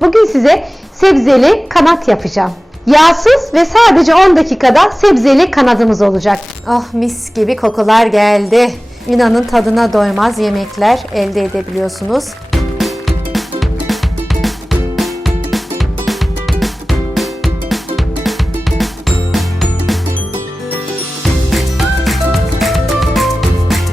Bugün size sebzeli kanat yapacağım. Yağsız ve sadece 10 dakikada sebzeli kanadımız olacak. Ah mis gibi kokular geldi. İnanın tadına doymaz yemekler elde edebiliyorsunuz.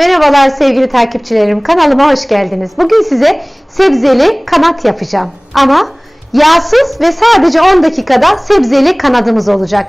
Merhabalar sevgili takipçilerim. Kanalıma hoş geldiniz. Bugün size sebzeli kanat yapacağım. Ama yağsız ve sadece 10 dakikada sebzeli kanadımız olacak.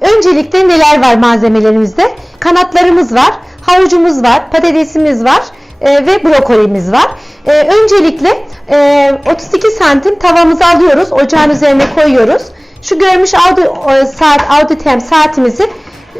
Öncelikle neler var malzemelerimizde? Kanatlarımız var, havucumuz var, patatesimiz var e, ve brokolimiz var. E, öncelikle e, 32 santim tavamızı alıyoruz, ocağın üzerine koyuyoruz. Şu görmüş Audi e, saat Auditem saatimizi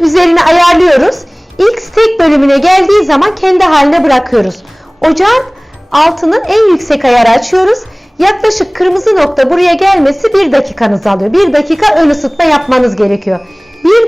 üzerine ayarlıyoruz. İlk steak bölümüne geldiği zaman kendi haline bırakıyoruz. Ocağın altının en yüksek ayarı açıyoruz. Yaklaşık kırmızı nokta buraya gelmesi 1 dakikanızı alıyor. 1 dakika ön ısıtma yapmanız gerekiyor.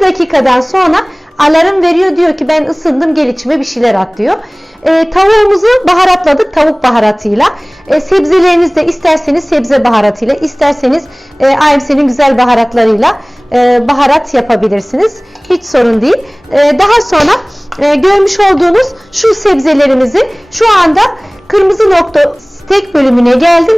1 dakikadan sonra alarm veriyor diyor ki ben ısındım gel içime bir şeyler at diyor. E, tavuğumuzu baharatladık tavuk baharatıyla. E, sebzelerinizi de isterseniz sebze baharatıyla isterseniz e, AMC'nin güzel baharatlarıyla e, baharat yapabilirsiniz. Hiç sorun değil. E, daha sonra e, görmüş olduğunuz şu sebzelerimizi şu anda kırmızı nokta steak bölümüne geldi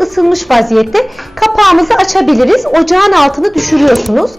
ısınmış vaziyette. Kapağımızı açabiliriz. Ocağın altını düşürüyorsunuz.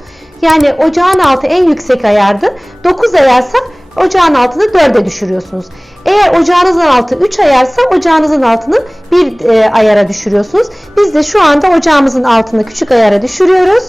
Yani ocağın altı en yüksek ayardı. 9 ayarsa ocağın altını 4'e düşürüyorsunuz. Eğer ocağınızın altı 3 ayarsa ocağınızın altını 1 e, ayara düşürüyorsunuz. Biz de şu anda ocağımızın altını küçük ayara düşürüyoruz.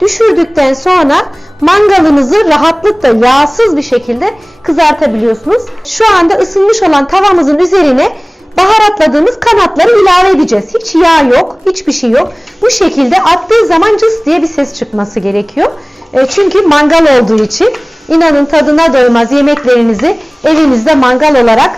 Düşürdükten sonra mangalınızı rahatlıkla yağsız bir şekilde kızartabiliyorsunuz. Şu anda ısınmış olan tavamızın üzerine baharatladığımız kanatları ilave edeceğiz. Hiç yağ yok, hiçbir şey yok. Bu şekilde attığı zaman cıs diye bir ses çıkması gerekiyor. E, çünkü mangal olduğu için inanın tadına doymaz yemeklerinizi evinizde mangal olarak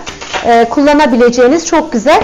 e, kullanabileceğiniz çok güzel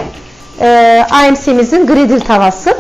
e, AMC'mizin griddle tavası.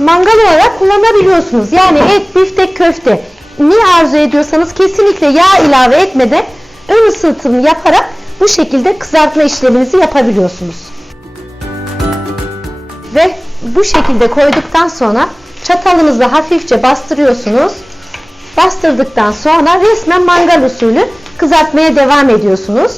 Mangal olarak kullanabiliyorsunuz. Yani et, biftek, köfte ne arzu ediyorsanız kesinlikle yağ ilave etmeden ön ısıtım yaparak bu şekilde kızartma işleminizi yapabiliyorsunuz. Ve bu şekilde koyduktan sonra çatalınızla hafifçe bastırıyorsunuz. Bastırdıktan sonra resmen mangal usulü kızartmaya devam ediyorsunuz.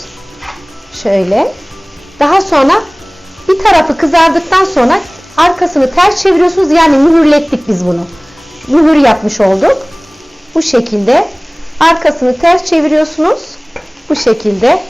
Şöyle. Daha sonra bir tarafı kızardıktan sonra arkasını ters çeviriyorsunuz. Yani mühürlettik biz bunu. Mühür yapmış olduk. Bu şekilde arkasını ters çeviriyorsunuz. Bu şekilde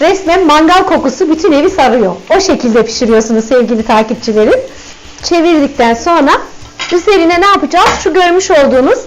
resmen mangal kokusu bütün evi sarıyor. O şekilde pişiriyorsunuz sevgili takipçilerim. Çevirdikten sonra üzerine ne yapacağız? Şu görmüş olduğunuz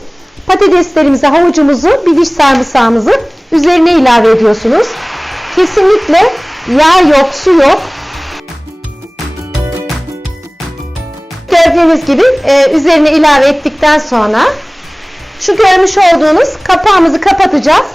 patateslerimizi, havucumuzu, bir diş sarımsağımızı üzerine ilave ediyorsunuz. Kesinlikle yağ yok, su yok. Gördüğünüz gibi e, üzerine ilave ettikten sonra şu görmüş olduğunuz kapağımızı kapatacağız.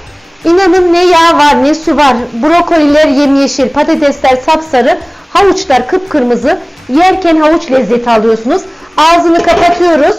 İnanın ne yağ var ne su var. Brokoliler yemyeşil, patatesler sapsarı, havuçlar kıpkırmızı. Yerken havuç lezzeti alıyorsunuz. Ağzını kapatıyoruz.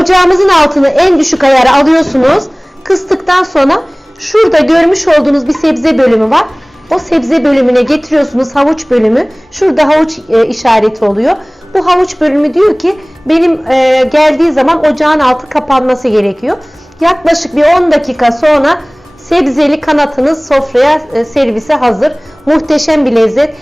Ocağımızın altını en düşük ayara alıyorsunuz. Kıstıktan sonra şurada görmüş olduğunuz bir sebze bölümü var. O sebze bölümüne getiriyorsunuz havuç bölümü. Şurada havuç e, işareti oluyor. Bu havuç bölümü diyor ki benim e, geldiği zaman ocağın altı kapanması gerekiyor. Yaklaşık bir 10 dakika sonra sebzeli kanatınız sofraya e, servise hazır. Muhteşem bir lezzet.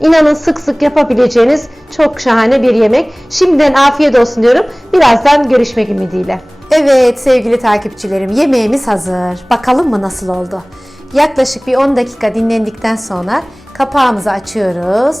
İnanın sık sık yapabileceğiniz çok şahane bir yemek. Şimdiden afiyet olsun diyorum. Birazdan görüşmek ümidiyle. Evet sevgili takipçilerim yemeğimiz hazır. Bakalım mı nasıl oldu? Yaklaşık bir 10 dakika dinlendikten sonra kapağımızı açıyoruz.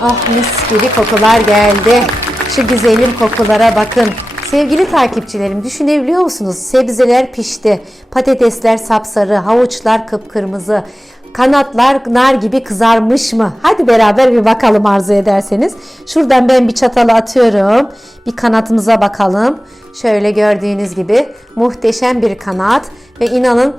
Ah mis gibi kokular geldi. Şu güzelim kokulara bakın. Sevgili takipçilerim düşünebiliyor musunuz? Sebzeler pişti. Patatesler sapsarı, havuçlar kıpkırmızı. Kanatlar nar gibi kızarmış mı? Hadi beraber bir bakalım arzu ederseniz. Şuradan ben bir çatalı atıyorum. Bir kanatımıza bakalım. Şöyle gördüğünüz gibi muhteşem bir kanat ve inanın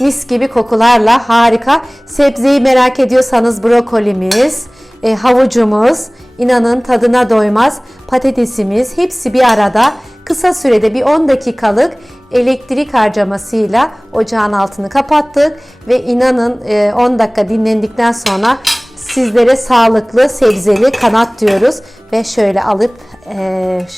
mis gibi kokularla harika. Sebzeyi merak ediyorsanız brokolimiz, e, havucumuz, inanın tadına doymaz patatesimiz hepsi bir arada kısa sürede bir 10 dakikalık elektrik harcamasıyla ocağın altını kapattık ve inanın e, 10 dakika dinlendikten sonra sizlere sağlıklı sebzeli kanat diyoruz ve şöyle alıp e,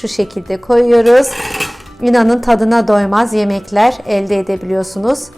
şu şekilde koyuyoruz. İnanın tadına doymaz yemekler elde edebiliyorsunuz.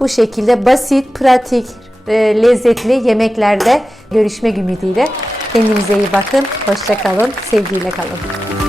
Bu şekilde basit, pratik, lezzetli yemeklerde görüşmek ümidiyle. Kendinize iyi bakın. Hoşça kalın. Sevgiyle kalın.